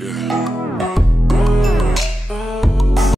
Yeah.